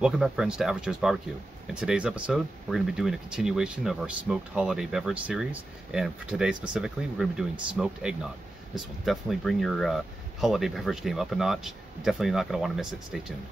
Welcome back friends to Average Barbecue. In today's episode, we're going to be doing a continuation of our smoked holiday beverage series, and for today specifically, we're going to be doing smoked eggnog. This will definitely bring your uh, holiday beverage game up a notch. Definitely not going to want to miss it. Stay tuned.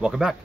Welcome back.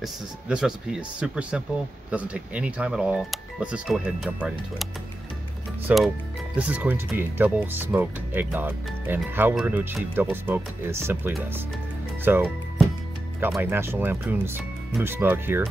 This is this recipe is super simple, doesn't take any time at all. Let's just go ahead and jump right into it. So this is going to be a double smoked eggnog, and how we're going to achieve double smoked is simply this. So got my National Lampoon's moose mug here,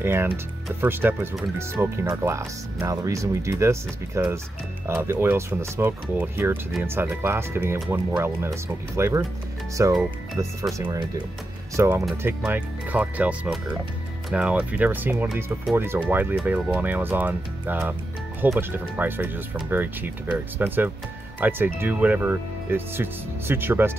and the first step is we're going to be smoking our glass. Now the reason we do this is because uh, the oils from the smoke will adhere to the inside of the glass, giving it one more element of smoky flavor. So that's the first thing we're going to do. So I'm gonna take my cocktail smoker. Now, if you've never seen one of these before, these are widely available on Amazon. Um, a whole bunch of different price ranges from very cheap to very expensive. I'd say do whatever it suits, suits your best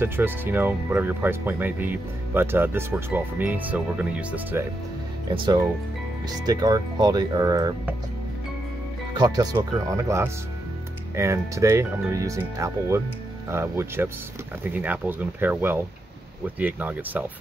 interest, you know, whatever your price point may be. But uh, this works well for me, so we're gonna use this today. And so we stick our holiday or our cocktail smoker on a glass. And today I'm gonna be using applewood uh, wood chips. I'm thinking apple is gonna pair well with the eggnog itself.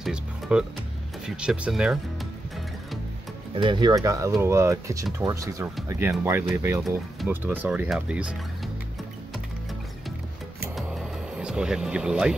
So he's put a few chips in there. And then here I got a little uh, kitchen torch. These are, again, widely available. Most of us already have these. Let's go ahead and give it a light.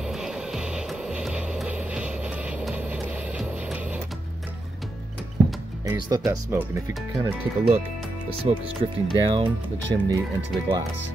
And you just let that smoke. And if you kind of take a look, the smoke is drifting down the chimney into the glass.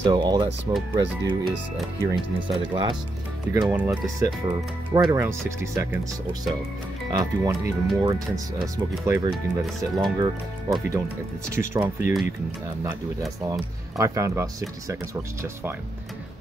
So all that smoke residue is adhering to the inside of the glass. You're going to want to let this sit for right around 60 seconds or so. Uh, if you want an even more intense uh, smoky flavor, you can let it sit longer, or if you don't, if it's too strong for you, you can um, not do it as long. I found about 60 seconds works just fine.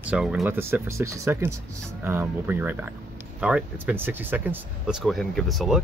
So we're to let this sit for 60 seconds. Um, we'll bring you right back. All right, it's been 60 seconds. Let's go ahead and give this a look.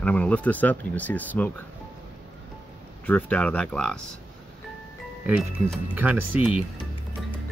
And I'm going to lift this up, and you can see the smoke drift out of that glass. And you can, kind of see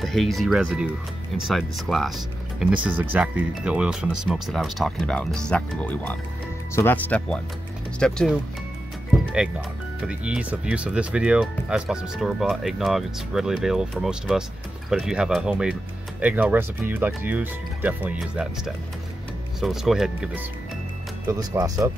the hazy residue inside this glass. And this is exactly the oils from the smokes that I was talking about, and this is exactly what we want. So that's step one. Step two, eggnog. For the ease of use of this video, I just bought some store-bought eggnog. It's readily available for most of us, but if you have a homemade eggnog recipe you'd like to use, you definitely use that instead. So let's go ahead and give this, fill this glass up.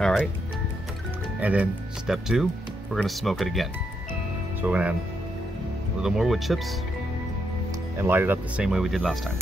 All right, and then step two, we're gonna smoke it again. So we're gonna add a little more wood chips and light it up the same way we did last time.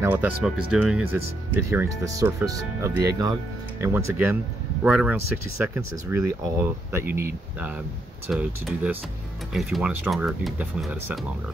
Now what that smoke is doing is it's adhering to the surface of the eggnog. And once again, right around 60 seconds is really all that you need um, to, to do this. And if you want it stronger, you can definitely let it set longer.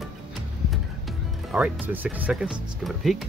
All right, so 60 seconds, let's give it a peek.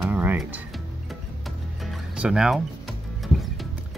All right. So now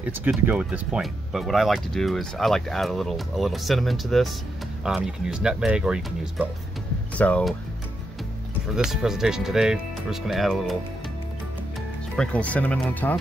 it's good to go at this point. But what I like to do is I like to add a little a little cinnamon to this. Um, you can use nutmeg or you can use both. So for this presentation today, we're just gonna add a little sprinkle cinnamon on top.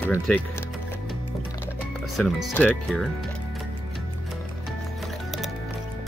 We're gonna take cinnamon stick here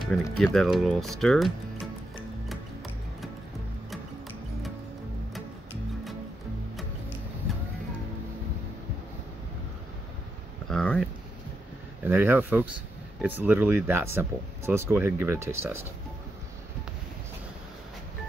we're gonna give that a little stir. All right, and there you have it, folks. It's literally that simple. So let's go ahead and give it a taste test.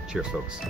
Cheers, folks.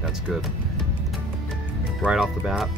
That's good. Right off the bat,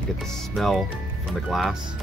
you get the smell from the glass.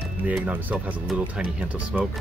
And the eggnog itself has a little tiny hint of smoke.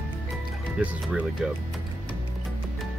This is really good.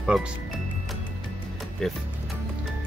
Folks, if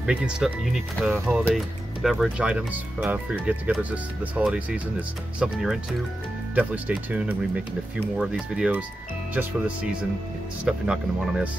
making stuff unique uh, holiday beverage items uh, for your get-togethers this, this holiday season is something you're into, definitely stay tuned. I'm going to be making a few more of these videos just for this season. It's stuff you're not going to want to miss.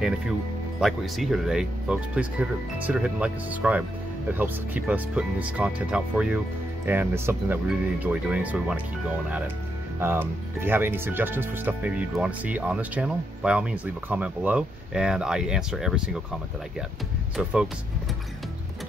And if you like what you see here today, folks, please consider, hitting like and subscribe. It helps keep us putting this content out for you, and it's something that we really enjoy doing, so we want to keep going at it. Um, if you have any suggestions for stuff maybe you'd want to see on this channel, by all means leave a comment below, and I answer every single comment that I get. So folks,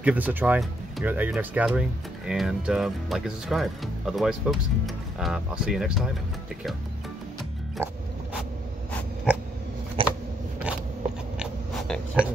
give this a try at your next gathering, and uh, like and subscribe. Otherwise, folks, uh, I'll see you next time. Take care. That's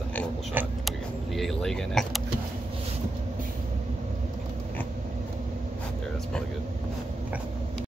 a horrible shot. The A leg in it.